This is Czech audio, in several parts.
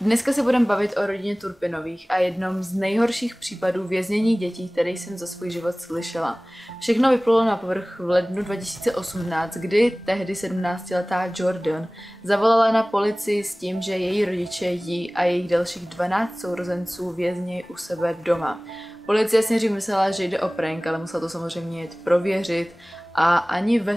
Dneska se budeme bavit o rodině Turpinových a jednom z nejhorších případů věznění dětí, který jsem za svůj život slyšela. Všechno vyplulo na povrch v lednu 2018, kdy tehdy 17-letá Jordan zavolala na policii s tím, že její rodiče jí a jejich dalších 12 sourozenců věznějí u sebe doma. Policie si nejdřív myslela, že jde o prank, ale musela to samozřejmě jít prověřit a ani ve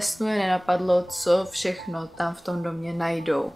snu je nenapadlo, co všechno tam v tom domě najdou.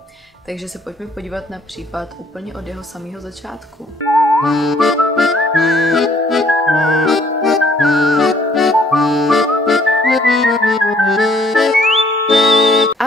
Takže se pojďme podívat na případ úplně od jeho samého začátku.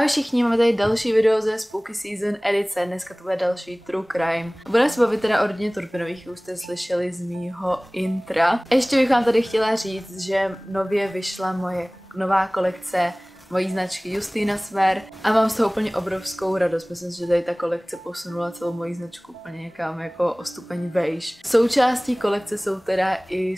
Všichni, máme tady další video ze Spooky Season edice, dneska to bude další True Crime. Budeme se bavit teda o rodině Turpinových, už jste slyšeli z mýho intra. Ještě bych vám tady chtěla říct, že nově vyšla moje nová kolekce mojí značky Justina Sver a mám z toho úplně obrovskou radost. Myslím že tady ta kolekce posunula celou moji značku úplně někam jako o stupeň vejš. Součástí kolekce jsou teda i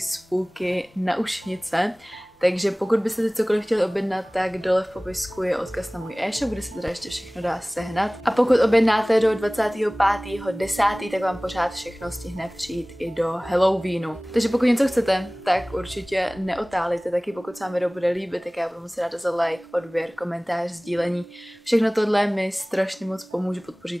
spůky na ušnice, takže pokud byste si cokoliv chtěli objednat, tak dole v popisku je odkaz na můj e-shop, kde se teda ještě všechno dá sehnat. A pokud objednáte do 25.10., tak vám pořád všechno stihne přijít i do Halloweenu. Takže pokud něco chcete, tak určitě neotálejte. Taky pokud se vám video bude líbit, tak já budu moc ráda za like, odběr, komentář, sdílení. Všechno tohle mi strašně moc pomůže, podpoří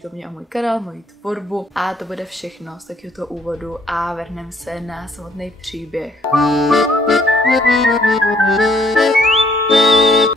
to mě a můj kanál, moji tvorbu. A to bude všechno z takového úvodu a vrhneme se na samotný příběh. Thank you.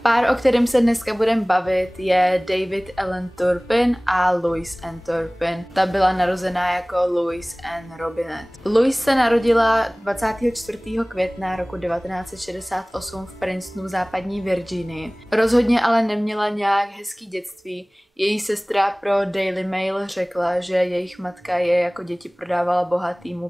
Pár, o kterém se dneska budeme bavit, je David Ellen Turpin a Louise Ann Turpin. Ta byla narozená jako Louise Ann Robinet. Louise se narodila 24. května roku 1968 v Princetonu v západní Virginii. Rozhodně ale neměla nějak hezký dětství, její sestra pro Daily Mail řekla, že jejich matka je jako děti prodávala bohatýmu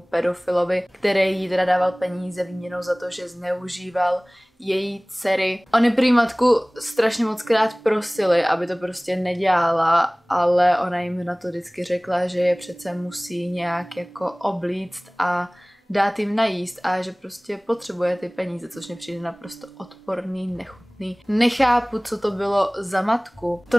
pedofilovi, který jí teda dával peníze výměnou za to, že zneužíval její dcery. Oni prý matku strašně moc krát prosili, aby to prostě nedělala, ale ona jim na to vždycky řekla, že je přece musí nějak jako oblíct a dát jim najíst a že prostě potřebuje ty peníze, což mi přijde naprosto odporný, nechutný. Nechápu, co to bylo za matku. To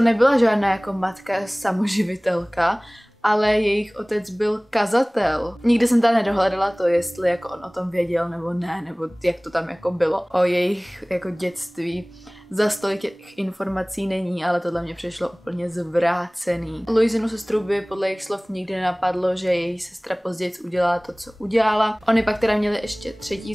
nebyla žádná jako matka samoživitelka, ale jejich otec byl kazatel. Nikdy jsem tam nedohledala to, jestli jako on o tom věděl nebo ne, nebo jak to tam jako bylo o jejich jako dětství. Za stolik těch informací není, ale tohle mě přišlo úplně zvrácený. Louisinu sestru by podle jejich slov nikdy nenapadlo, že její sestra později udělá to, co udělala. Oni pak teda měli ještě třetí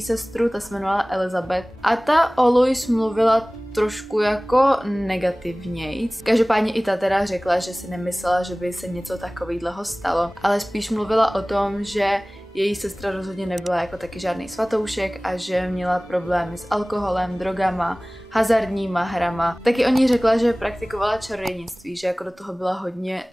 sestru, ta se jmenovala Elizabeth. A ta o Louis mluvila trošku jako negativnějc. Každopádně i ta teda řekla, že si nemyslela, že by se něco takového stalo, ale spíš mluvila o tom, že její sestra rozhodně nebyla jako taky žádný svatoušek a že měla problémy s alkoholem, drogama, hazardníma hrama. Taky o ní řekla, že praktikovala čarodějnictví, že jako do toho byla hodně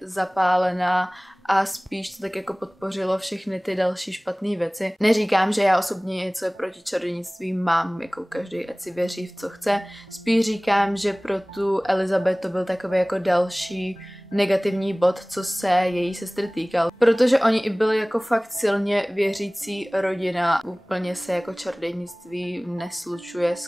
zapálená a spíš to tak jako podpořilo všechny ty další špatné věci. Neříkám, že já osobně něco je proti čarodějnictví mám, jako každý ať si věří v co chce. Spíš říkám, že pro tu Elizabeth to byl takový jako další negativní bod, co se její sestry týkal. Protože oni i byli jako fakt silně věřící rodina. Úplně se jako čarodějnictví neslučuje s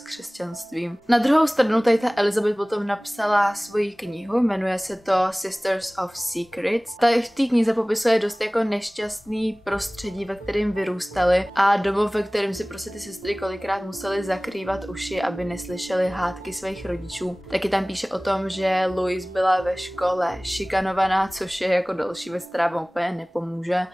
křesťanstvím. Na druhou stranu tady ta Elizabeth potom napsala svoji knihu, jmenuje se to Sisters of Secrets. Tady v té knize popisuje dost jako nešťastný prostředí, ve kterém vyrůstali a domov, ve kterém si prostě ty sestry kolikrát museli zakrývat uši, aby neslyšeli hádky svých rodičů. Taky tam píše o tom, že Louise byla ve škole šikanovaná, což je jako další věc, která úplně nepomůže.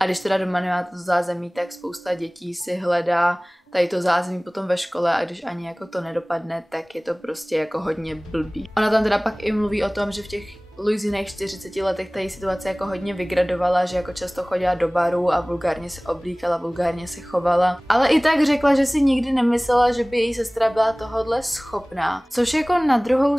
A když teda doma nemáte to zázemí, tak spousta dětí si hledá tady to zázemí potom ve škole a když ani jako to nedopadne, tak je to prostě jako hodně blbý. Ona tam teda pak i mluví o tom, že v těch Luiziných 40 letech tady situace jako hodně vygradovala, že jako často chodila do baru a vulgárně se oblíkala, vulgárně se chovala. Ale i tak řekla, že si nikdy nemyslela, že by její sestra byla tohodle schopná. Což jako na druhou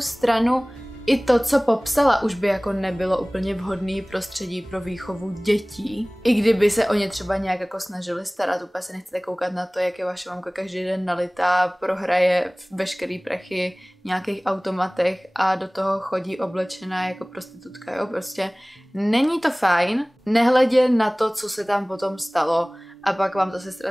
stranu i to, co popsala, už by jako nebylo úplně vhodný prostředí pro výchovu dětí. I kdyby se o ně třeba nějak jako snažili starat, úplně se nechcete koukat na to, jak je vaše mamka každý den nalitá, prohraje veškerý prachy v nějakých automatech a do toho chodí oblečená jako prostitutka, jo, prostě není to fajn, nehledě na to, co se tam potom stalo a pak vám ta sestra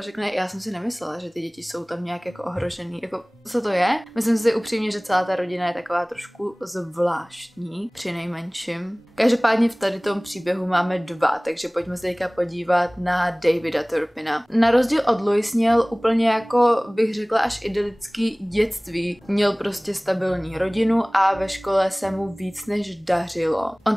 řekne, já jsem si nemyslela, že ty děti jsou tam nějak jako ohrožený. Jako, co to je? Myslím si upřímně, že celá ta rodina je taková trošku zvláštní, při nejmenším. Každopádně v tady tom příběhu máme dva, takže pojďme se teďka podívat na Davida Turpina. Na rozdíl od Louis měl úplně jako, bych řekla, až idylický dětství. Měl prostě stabilní rodinu a ve škole se mu víc než dařilo. On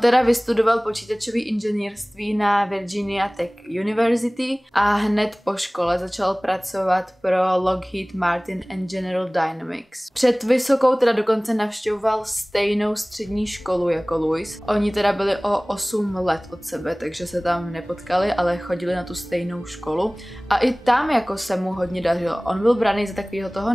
teda vystudoval počítačový inženýrství na Virginia Tech University a hned po škole začal pracovat pro Lockheed Martin and General Dynamics. Před vysokou teda dokonce navštěvoval stejnou střední školu jako Louis. Oni teda byli o 8 let od sebe, takže se tam nepotkali, ale chodili na tu stejnou školu. A i tam jako se mu hodně dařilo. On byl braný za takového toho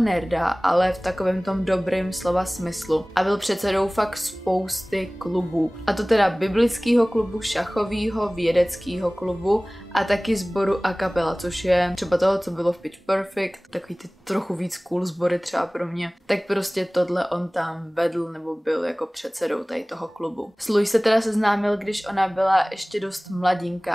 nerda, ale v takovém tom dobrým slova smyslu. A byl předsedou fakt spousty klubů. A to teda biblického klubu, šachového, vědeckého klubu a taky sboru a kapela, což je třeba toho, co bylo v Pitch Perfect, takový ty trochu víc cool sbory třeba pro mě. Tak prostě tohle on tam vedl nebo byl jako předsedou tady toho klubu. S Louis se teda seznámil, když ona byla ještě dost mladinka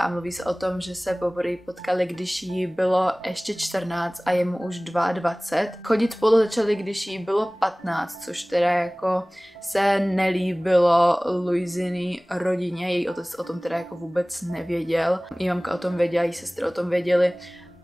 a mluví se o tom, že se poprvé potkali, když jí bylo ještě 14 a jemu už 22. Chodit spolu začali, když jí bylo 15, což teda jako se nelíbilo Louisiny rodině, její otec o tom teda jako vůbec nevěděl. Její mamka o tom věděla, její sestry o tom věděli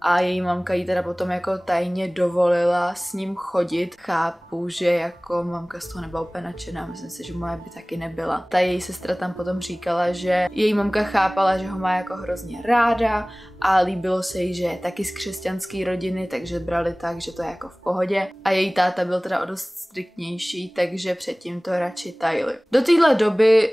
a její mamka jí teda potom jako tajně dovolila s ním chodit. Chápu, že jako mamka z toho nebyla úplně nadšená, myslím si, že moje by taky nebyla. Ta její sestra tam potom říkala, že její mamka chápala, že ho má jako hrozně ráda a líbilo se jí, že je taky z křesťanské rodiny, takže brali tak, že to je jako v pohodě. A její táta byl teda o dost striktnější, takže předtím to radši tajili. Do téhle doby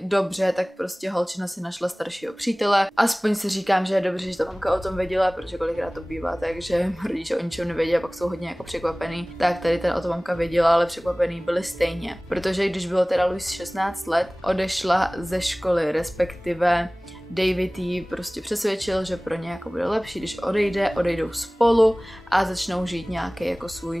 dobře, tak prostě holčina si našla staršího přítele. Aspoň si říkám, že je dobře, že ta mamka o tom věděla, protože kolikrát to bývá takže rodiče o ničem nevědí a pak jsou hodně jako překvapený. Tak tady teda o to mamka věděla, ale překvapený byli stejně. Protože když bylo teda Luis 16 let, odešla ze školy, respektive David jí prostě přesvědčil, že pro ně jako bude lepší, když odejde, odejdou spolu a začnou žít nějaký jako svůj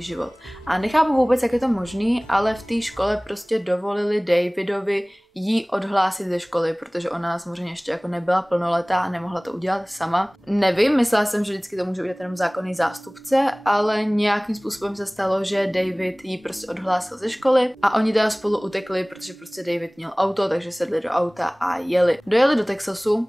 život. A nechápu vůbec, jak je to možný, ale v té škole prostě dovolili Davidovi jí odhlásit ze školy, protože ona samozřejmě ještě jako nebyla plnoletá a nemohla to udělat sama. Nevím, myslela jsem, že vždycky to může být jenom zákonný zástupce, ale nějakým způsobem se stalo, že David jí prostě odhlásil ze školy a oni teda spolu utekli, protože prostě David měl auto, takže sedli do auta a jeli. Dojeli do Texasu,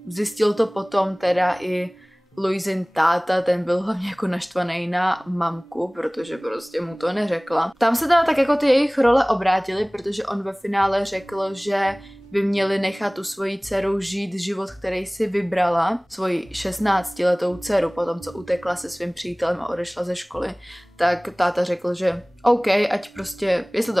zjistil to potom teda i Louisin táta, ten byl hlavně jako naštvaný na mamku, protože prostě mu to neřekla. Tam se teda tak jako ty jejich role obrátily, protože on ve finále řekl, že by měli nechat tu svoji dceru žít život, který si vybrala, svoji 16-letou dceru, potom co utekla se svým přítelem a odešla ze školy, tak táta řekl, že OK, ať prostě, jestli to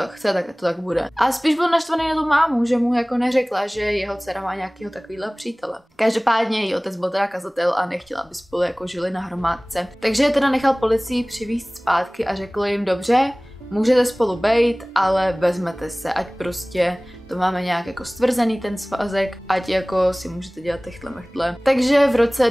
tak chce, tak to tak bude. A spíš byl naštvaný na tu mámu, že mu jako neřekla, že jeho dcera má nějakého takovýhle přítele. Každopádně její otec byl teda kazatel a nechtěla, aby spolu jako žili na hromádce. Takže je teda nechal policii přivízt zpátky a řekl jim, dobře, můžete spolu bejt, ale vezmete se, ať prostě to máme nějak jako stvrzený ten svazek, ať jako si můžete dělat techtle mechtle. Takže v roce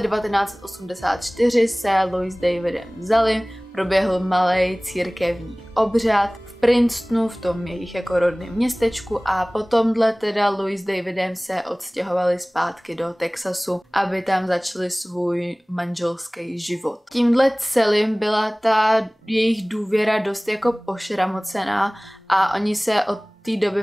1984 se Louis Davidem vzali, proběhl malý církevní obřad v Princetonu, v tom jejich jako rodném městečku a potom dle teda Louis Davidem se odstěhovali zpátky do Texasu, aby tam začali svůj manželský život. Tímhle celým byla ta jejich důvěra dost jako pošramocená a oni se od té doby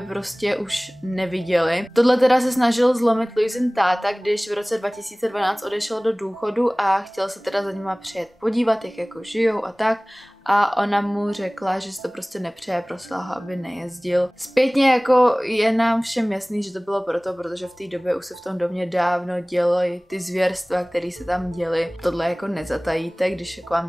prostě už neviděli. Tohle teda se snažil zlomit Louisin táta, když v roce 2012 odešel do důchodu a chtěl se teda za nima přijet podívat, jak jako žijou a tak a ona mu řekla, že si to prostě nepřeje, prosila ho, aby nejezdil. Zpětně jako je nám všem jasný, že to bylo proto, protože v té době už se v tom domě dávno děly ty zvěrstva, které se tam děly. Tohle jako nezatajíte, když k vám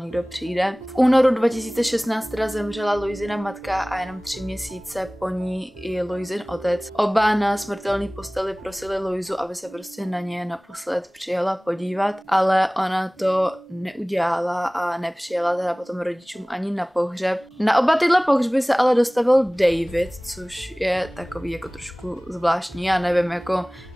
někdo přijde. V únoru 2016 teda zemřela Louisina matka a jenom tři měsíce po ní i Louisin otec. Oba na smrtelný posteli prosili Louisu, aby se prostě na ně naposled přijela podívat, ale ona to neudělala a nepřijela teda potom rodičům ani na pohřeb. Na oba tyhle pohřby se ale dostavil David, což je takový jako trošku zvláštní, já nevím, jako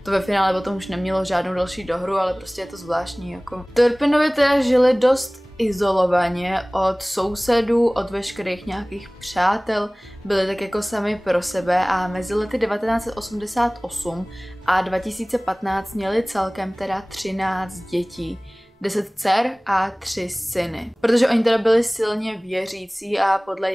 to ve finále potom už nemělo žádnou další dohru, ale prostě je to zvláštní, jako. Turpinovi teda žili dost izolovaně od sousedů, od veškerých nějakých přátel, byli tak jako sami pro sebe a mezi lety 1988 a 2015 měli celkem teda 13 dětí deset dcer a tři syny. Protože oni teda byli silně věřící a podle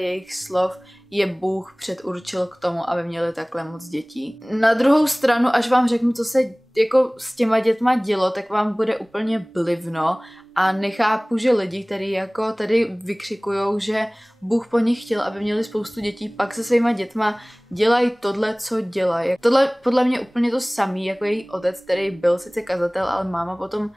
jejich slov je Bůh předurčil k tomu, aby měli takhle moc dětí. Na druhou stranu, až vám řeknu, co se jako s těma dětma dělo, tak vám bude úplně blivno a nechápu, že lidi, kteří jako tady vykřikují, že Bůh po nich chtěl, aby měli spoustu dětí, pak se svýma dětma dělají tohle, co dělají. Tohle podle mě úplně to samý, jako její otec, který byl sice kazatel, ale máma potom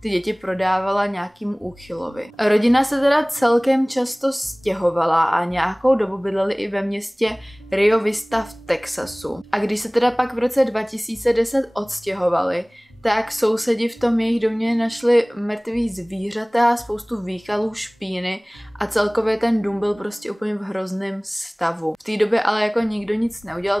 ty děti prodávala nějakým úchylovi. Rodina se teda celkem často stěhovala a nějakou dobu bydleli i ve městě Rio Vista v Texasu. A když se teda pak v roce 2010 odstěhovali, tak sousedi v tom jejich domě našli mrtvý zvířata, spoustu výkalů, špíny a celkově ten dům byl prostě úplně v hrozném stavu. V té době ale jako nikdo nic neudělal,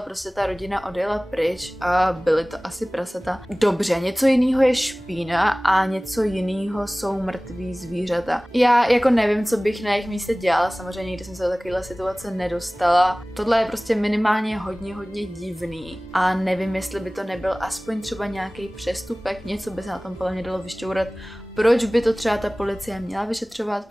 prostě ta rodina odjela pryč a byly to asi prasata. Dobře, něco jiného je špína a něco jiného jsou mrtví zvířata. Já jako nevím, co bych na jejich místě dělala, samozřejmě nikdy jsem se do takovéhle situace nedostala. Tohle je prostě minimálně hodně, hodně divný a nevím, jestli by to nebyl aspoň třeba nějaký přestupek, něco by se na tom mě dalo vyšťourat, proč by to třeba ta policie měla vyšetřovat,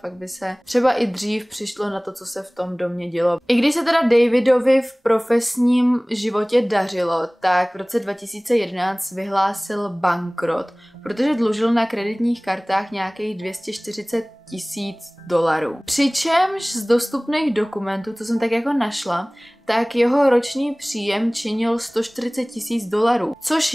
pak by se třeba i dřív přišlo na to, co se v tom domě dělo. I když se teda Davidovi v profesním životě dařilo, tak v roce 2011 vyhlásil bankrot, protože dlužil na kreditních kartách nějakých 240 tisíc dolarů. Přičemž z dostupných dokumentů, co jsem tak jako našla, tak jeho roční příjem činil 140 tisíc dolarů, což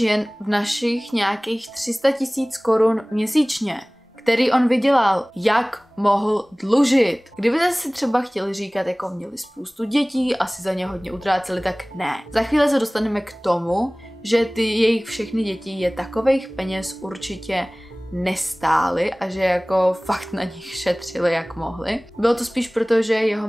je v našich nějakých 300 tisíc korun měsíčně který on vydělal, jak mohl dlužit. Kdybyste si třeba chtěli říkat, jako měli spoustu dětí, asi za ně hodně utráceli, tak ne. Za chvíli se dostaneme k tomu, že ty jejich všechny děti je takových peněz určitě nestály a že jako fakt na nich šetřili, jak mohli. Bylo to spíš proto, že jeho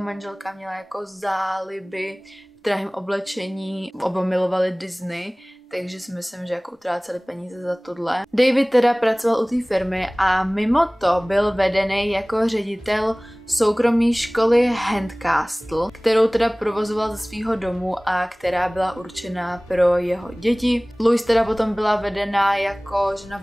manželka měla jako záliby v drahém oblečení, oba milovali Disney, takže si myslím, že jako utráceli peníze za tohle. David teda pracoval u té firmy a mimo to byl vedený jako ředitel soukromé školy Handcastle, kterou teda provozoval ze svého domu a která byla určená pro jeho děti. Louise teda potom byla vedená jako žena v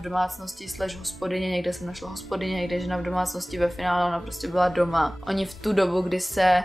domácnosti slash hospodyně, někde jsem našla hospodyně, někde žena v domácnosti, ve finále ona prostě byla doma. Oni v tu dobu, kdy se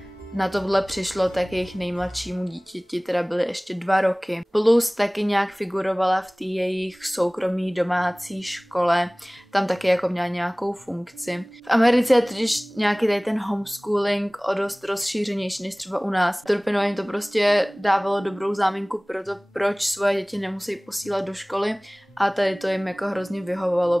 na tohle přišlo, tak jejich nejmladšímu dítěti teda byly ještě dva roky. Plus taky nějak figurovala v té jejich soukromí domácí škole, tam taky jako měla nějakou funkci. V Americe je totiž nějaký tady ten homeschooling o dost rozšířenější než třeba u nás. Turpino jim to prostě dávalo dobrou záminku pro to, proč svoje děti nemusí posílat do školy a tady to jim jako hrozně vyhovovalo,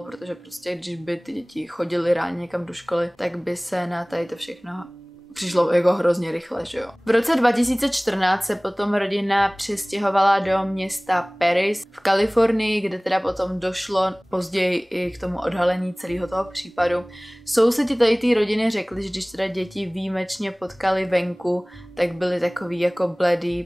protože prostě když by ty děti chodily ráně někam do školy, tak by se na tady to všechno přišlo jako hrozně rychle, že jo. V roce 2014 se potom rodina přestěhovala do města Paris v Kalifornii, kde teda potom došlo později i k tomu odhalení celého toho případu. Sousedi tady té rodiny řekli, že když teda děti výjimečně potkali venku, tak byli takový jako bledý,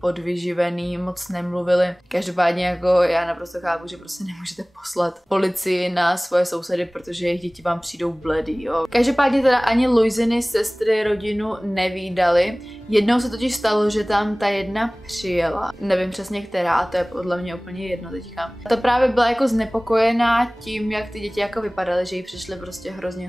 podvyživený, moc nemluvili. Každopádně jako já naprosto chápu, že prostě nemůžete poslat policii na svoje sousedy, protože jejich děti vám přijdou bledý, jo. Každopádně teda ani Luiziny sestry rodinu nevídali. Jednou se totiž stalo, že tam ta jedna přijela. Nevím přesně která, to je podle mě úplně jedno teďka. Ta právě byla jako znepokojená tím, jak ty děti jako vypadaly, že jí přišly prostě hrozně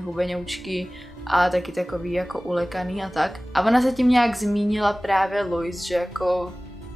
hubeňoučky a taky takový jako ulekaný a tak. A ona se tím nějak zmínila právě Lois, že jako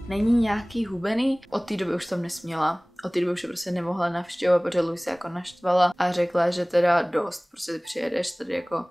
není nějaký hubený. Od té doby už tam nesměla. Od té doby už prostě nemohla navštěvovat, protože Louis se jako naštvala a řekla, že teda dost, prostě ty přijedeš tady jako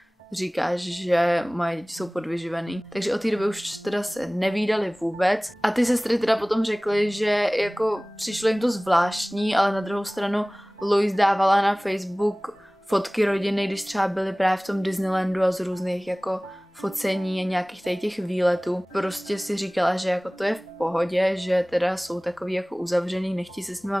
říkáš, že moje děti jsou podvyživený. Takže od té doby už teda se nevídali vůbec. A ty sestry teda potom řekly, že jako přišlo jim to zvláštní, ale na druhou stranu Louis dávala na Facebook fotky rodiny, když třeba byli právě v tom Disneylandu a z různých jako focení a nějakých tady těch výletů. Prostě si říkala, že jako to je v pohodě, že teda jsou takový jako uzavřený, nechtí se s nima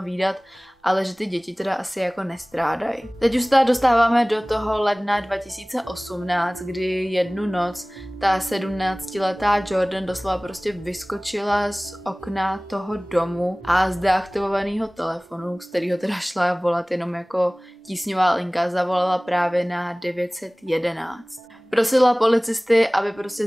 výdat, ale že ty děti teda asi jako nestrádají. Teď už teda dostáváme do toho ledna 2018, kdy jednu noc ta 17-letá Jordan doslova prostě vyskočila z okna toho domu a z deaktivovaného telefonu, z kterého teda šla volat jenom jako tísňová linka, zavolala právě na 911 prosila policisty, aby prostě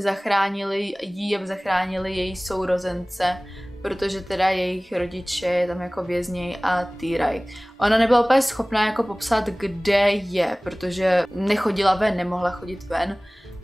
zachránili jí, aby zachránili její sourozence, protože teda jejich rodiče je tam jako věznějí a týrají. Ona nebyla úplně schopná jako popsat, kde je, protože nechodila ven, nemohla chodit ven.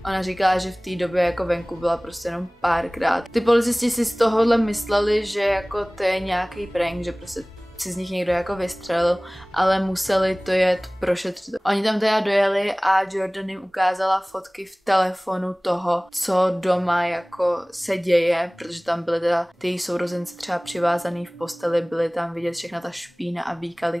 Ona říkala, že v té době jako venku byla prostě jenom párkrát. Ty policisti si z tohohle mysleli, že jako to je nějaký prank, že prostě si z nich někdo jako vystřelil, ale museli to jet prošetřit. Oni tam teda dojeli a Jordan jim ukázala fotky v telefonu toho, co doma jako se děje, protože tam byly teda ty sourozenci třeba přivázaný v posteli, byly tam vidět všechna ta špína a výkaly,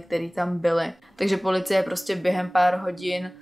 které tam byly. Takže policie prostě během pár hodin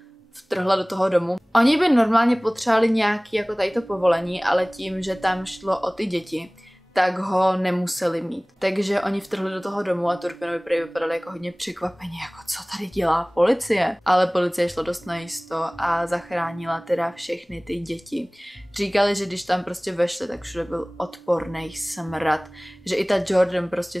vtrhla do toho domu. Oni by normálně potřebovali nějaký jako tady to povolení, ale tím, že tam šlo o ty děti, tak ho nemuseli mít. Takže oni vtrhli do toho domu a Turpinovi prý vypadali jako hodně překvapení, jako co tady dělá policie. Ale policie šlo dost najisto a zachránila teda všechny ty děti. Říkali, že když tam prostě vešli, tak všude byl odporný smrad, že i ta Jordan prostě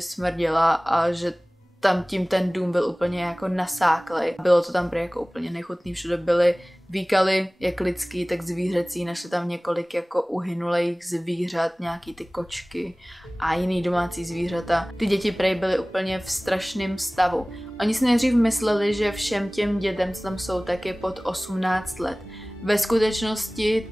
smrděla a že tam tím ten dům byl úplně jako nasáklej. Bylo to tam prý jako úplně nechutný, všude byly výkaly, jak lidský, tak zvířecí, našli tam několik jako uhynulých zvířat, nějaký ty kočky a jiný domácí zvířata. Ty děti prej byly úplně v strašném stavu. Oni si nejdřív mysleli, že všem těm dětem, co tam jsou, tak je pod 18 let. Ve skutečnosti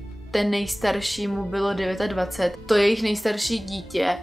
ten nejstarší mu bylo 29, to jejich nejstarší dítě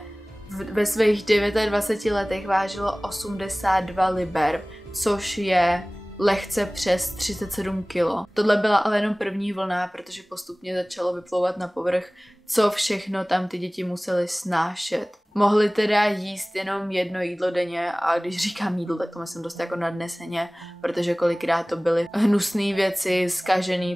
ve svých 29 letech vážilo 82 liber, což je lehce přes 37 kg. Tohle byla ale jenom první vlna, protože postupně začalo vyplouvat na povrch, co všechno tam ty děti musely snášet mohli teda jíst jenom jedno jídlo denně a když říkám jídlo, tak to myslím dost jako nadneseně, protože kolikrát to byly hnusné věci, skažený,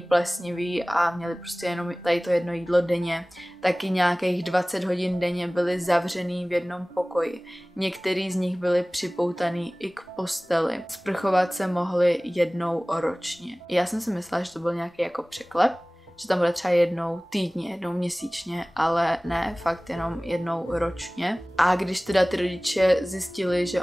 plesnivý a měli prostě jenom tady to jedno jídlo denně. Taky nějakých 20 hodin denně byli zavřený v jednom pokoji. Některý z nich byli připoutaný i k posteli. Sprchovat se mohli jednou ročně. Já jsem si myslela, že to byl nějaký jako překlep, že tam bude třeba jednou týdně, jednou měsíčně, ale ne, fakt jenom jednou ročně. A když teda ty rodiče zjistili, že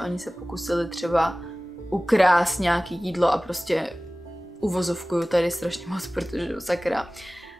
oni se pokusili třeba ukrást nějaký jídlo a prostě uvozovkuju tady strašně moc, protože sakra,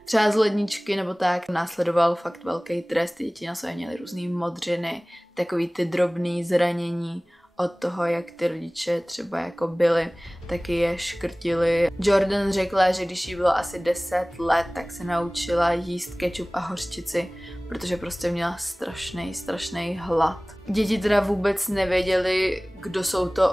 třeba z ledničky nebo tak následoval fakt velký trest, ty děti na sobě měly různé modřiny, takový ty drobné zranění, od toho, jak ty rodiče třeba jako byli, taky je škrtili. Jordan řekla, že když jí bylo asi 10 let, tak se naučila jíst kečup a hořčici, protože prostě měla strašný, strašný hlad. Děti teda vůbec nevěděli, kdo jsou to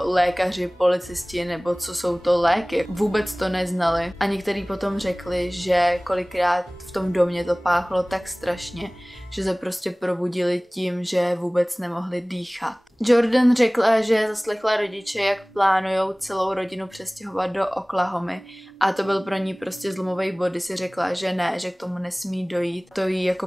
lékaři, policisti nebo co jsou to léky. Vůbec to neznali. A některý potom řekli, že kolikrát v tom domě to páchlo tak strašně, že se prostě probudili tím, že vůbec nemohli dýchat. Jordan řekla, že zaslechla rodiče, jak plánují celou rodinu přestěhovat do Oklahomy a to byl pro ní prostě zlomový bod, kdy si řekla, že ne, že k tomu nesmí dojít. To jí jako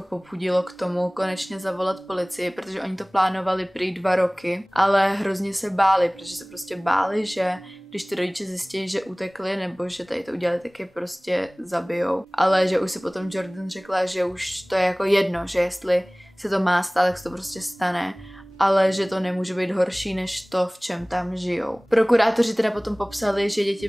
popudilo k tomu konečně zavolat policii, protože oni to plánovali prý dva roky, ale hrozně se báli, protože se prostě báli, že když ty rodiče zjistí, že utekli nebo že tady to udělali, tak je prostě zabijou. Ale že už si potom Jordan řekla, že už to je jako jedno, že jestli se to má stát, tak se to prostě stane ale že to nemůže být horší než to, v čem tam žijou. Prokurátoři teda potom popsali, že děti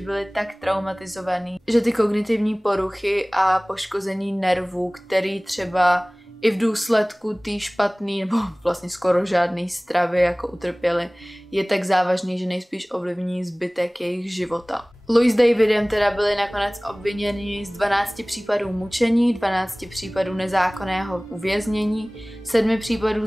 byly tak traumatizovaný, že ty kognitivní poruchy a poškození nervů, který třeba i v důsledku té špatný nebo vlastně skoro žádný stravy jako utrpěli, je tak závažný, že nejspíš ovlivní zbytek jejich života. Louis Davidem teda byli nakonec obviněni z 12 případů mučení, 12 případů nezákonného uvěznění, 7 případů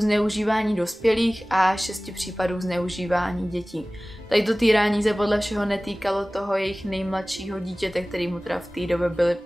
zneužívání dospělých a 6 případů zneužívání dětí. Tady to týrání se podle všeho netýkalo toho jejich nejmladšího dítěte, který mu teda v té době byly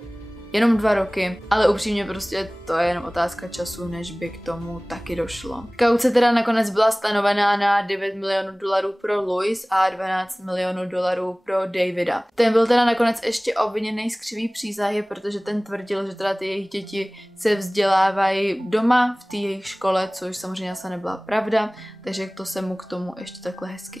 jenom dva roky, ale upřímně prostě to je jenom otázka času, než by k tomu taky došlo. Kauce teda nakonec byla stanovená na 9 milionů dolarů pro Louis a 12 milionů dolarů pro Davida. Ten byl teda nakonec ještě obviněný z křivý přísahy, protože ten tvrdil, že teda ty jejich děti se vzdělávají doma v té jejich škole, což samozřejmě asi nebyla pravda, takže to se mu k tomu ještě takhle hezky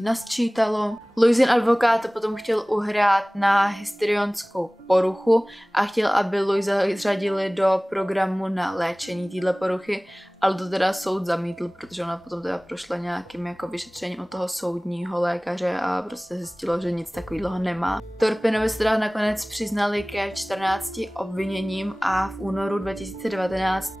nasčítalo. Louisin advokát potom chtěl uhrát na histrionskou poruchu a chtěl, aby Louis zařadili do programu na léčení téhle poruchy, ale to teda soud zamítl, protože ona potom teda prošla nějakým jako vyšetřením od toho soudního lékaře a prostě zjistilo, že nic takového nemá. Torpinovi se teda nakonec přiznali ke 14 obviněním a v únoru 2019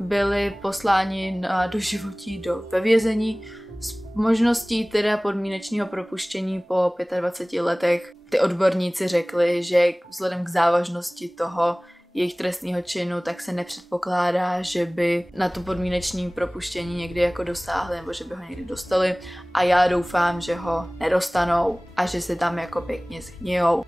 byli posláni na doživotí do vězení s možností teda podmínečního propuštění po 25 letech. Ty odborníci řekli, že vzhledem k závažnosti toho, jejich trestního činu, tak se nepředpokládá, že by na to podmínečné propuštění někdy jako dosáhli nebo že by ho někdy dostali. A já doufám, že ho nedostanou a že se tam jako pěkně zhnijou,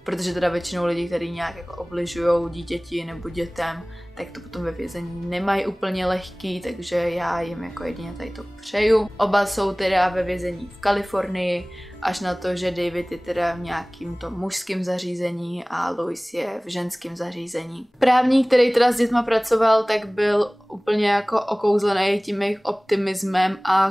protože teda většinou lidi, kteří nějak jako obližují dítěti nebo dětem, tak to potom ve vězení nemají úplně lehký, takže já jim jako jedině tady to přeju. Oba jsou teda ve vězení v Kalifornii, až na to, že David je teda v nějakým tom mužském zařízení a Louis je v ženském zařízení. Právník, který teda s dětma pracoval, tak byl úplně jako okouzlený tím jejich optimismem a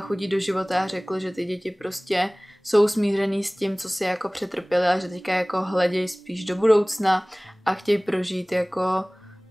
chudí do života a řekl, že ty děti prostě jsou smířený s tím, co si jako přetrpěli a že teďka jako hledějí spíš do budoucna a chtějí prožít jako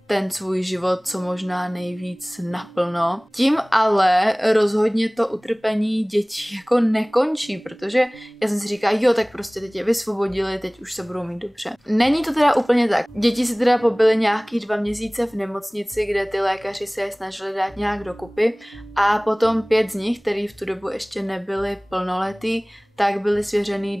ten svůj život co možná nejvíc naplno. Tím ale rozhodně to utrpení dětí jako nekončí, protože já jsem si říkala, jo, tak prostě teď je vysvobodili, teď už se budou mít dobře. Není to teda úplně tak. Děti si teda pobyly nějaký dva měsíce v nemocnici, kde ty lékaři se je snažili dát nějak dokupy a potom pět z nich, který v tu dobu ještě nebyli plnoletý, tak byli svěřený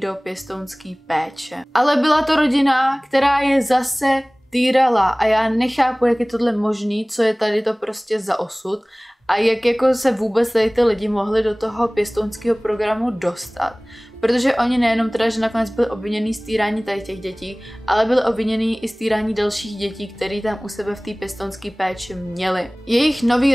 do pěstounský péče. Ale byla to rodina, která je zase týrala a já nechápu, jak je tohle možný, co je tady to prostě za osud a jak jako se vůbec tady ty lidi mohli do toho pěstounského programu dostat. Protože oni nejenom teda, že nakonec byli obviněni z týrání tady těch dětí, ale byli obviněni i z týrání dalších dětí, které tam u sebe v té pěstounské péči měli. Jejich noví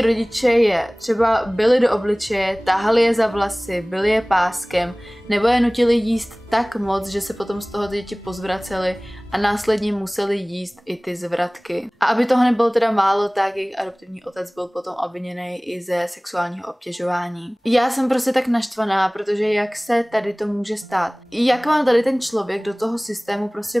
rodiče je třeba byli do obličeje, tahali je za vlasy, byli je páskem, nebo je nutili jíst tak moc, že se potom z toho děti pozvraceli a následně museli jíst i ty zvratky. A aby toho nebylo teda málo, tak jejich adoptivní otec byl potom obviněný i ze sexuálního obtěžování. Já jsem prostě tak naštvaná, protože jak se tady to může stát? Jak vám tady ten člověk do toho systému prostě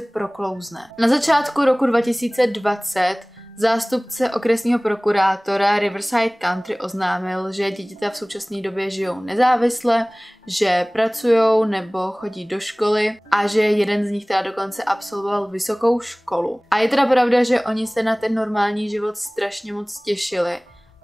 proklouzne? Na začátku roku 2020 Zástupce okresního prokurátora Riverside Country oznámil, že děti v současné době žijou nezávisle, že pracují nebo chodí do školy a že jeden z nich teda dokonce absolvoval vysokou školu. A je teda pravda, že oni se na ten normální život strašně moc těšili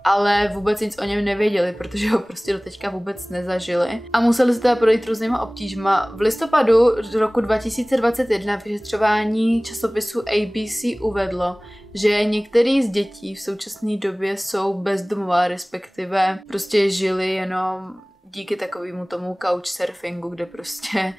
ale vůbec nic o něm nevěděli, protože ho prostě do teďka vůbec nezažili. A museli se teda projít různýma obtížma. V listopadu roku 2021 vyšetřování časopisu ABC uvedlo, že některý z dětí v současné době jsou bezdomová, respektive prostě žili jenom díky takovému tomu couchsurfingu, kde prostě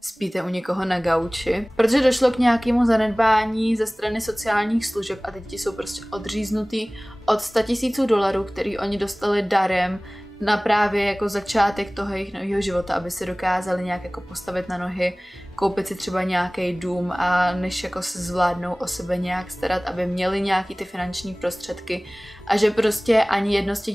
spíte u někoho na gauči, protože došlo k nějakému zanedbání ze strany sociálních služeb a děti jsou prostě odříznutý od 100 000 dolarů, který oni dostali darem na právě jako začátek toho jejich nového života, aby se dokázali nějak jako postavit na nohy, koupit si třeba nějaký dům a než jako se zvládnou o sebe nějak starat, aby měli nějaký ty finanční prostředky a že prostě ani jedno z těch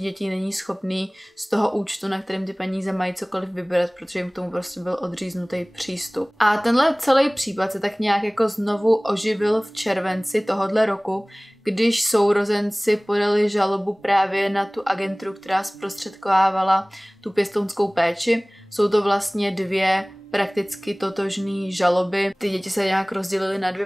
dětí není schopný z toho účtu, na kterém ty peníze mají cokoliv vybrat, protože jim k tomu prostě byl odříznutý přístup. A tenhle celý případ se tak nějak jako znovu oživil v červenci tohohle roku, když sourozenci podali žalobu právě na tu agenturu, která zprostředkovávala tu pěstounskou péči. Jsou to vlastně dvě prakticky totožné žaloby. Ty děti se nějak rozdělily na dvě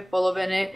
poloviny.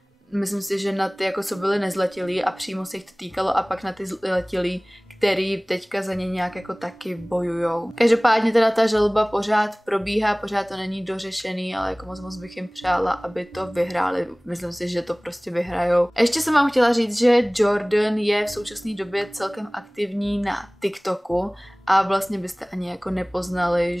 Myslím si, že na ty, jako co byly nezletilí a přímo se jich to týkalo a pak na ty zletilí, který teďka za ně nějak jako taky bojujou. Každopádně teda ta žaloba pořád probíhá, pořád to není dořešený, ale jako moc moc bych jim přála, aby to vyhráli. Myslím si, že to prostě vyhrajou. Ještě jsem vám chtěla říct, že Jordan je v současné době celkem aktivní na TikToku a vlastně byste ani jako nepoznali,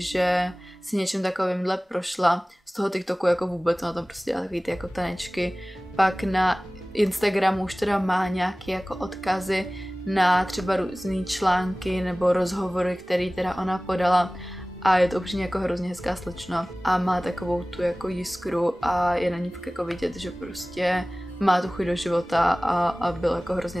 že si něčím takovýmhle prošla z toho TikToku jako vůbec, na tom prostě dělá takový ty jako tanečky. Pak na Instagramu už teda má nějaké jako odkazy na třeba různé články nebo rozhovory, které teda ona podala a je to upřímně jako hrozně hezká slečna a má takovou tu jako jiskru a je na ní jako vidět, že prostě má tu chuť do života a, a byl jako hrozně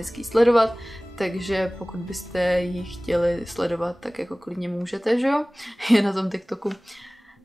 hezký sledovat, takže pokud byste ji chtěli sledovat, tak jako klidně můžete, že jo? Je na tom TikToku.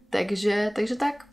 Takže, takže tak.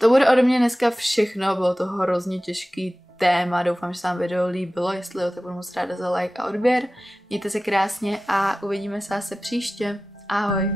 To bude ode mě dneska všechno, bylo to hrozně těžký téma, doufám, že se vám video líbilo, jestli jo, tak budu moc ráda za like a odběr. Mějte se krásně a uvidíme se zase příště. Ahoj!